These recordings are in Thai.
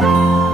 아!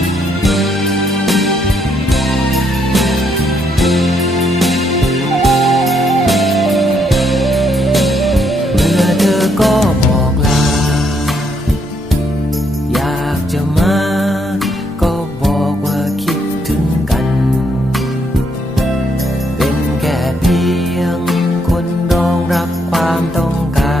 ต้องกา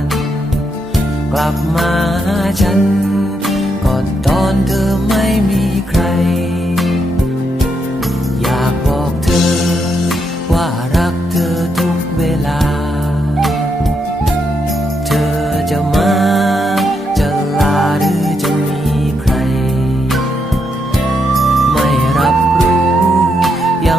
ร กลับมาฉัน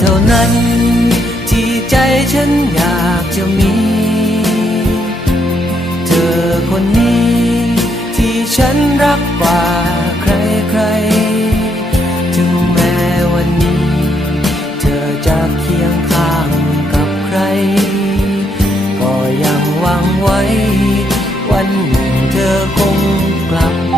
เท่านั้น ที่ใจฉันอยากจะมี เธอคนนี้ที่ฉันรักกว่า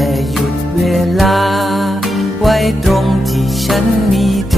แต่หยุดเวลา ไว้ตรงที่ฉันมีเธอ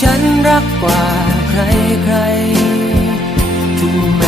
ฉันรักกว่าใครใครถึงแม้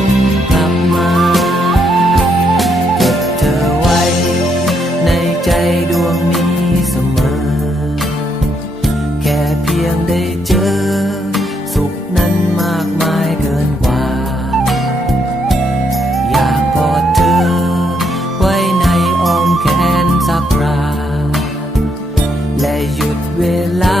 หยุดเวลา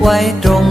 ไว้ตรง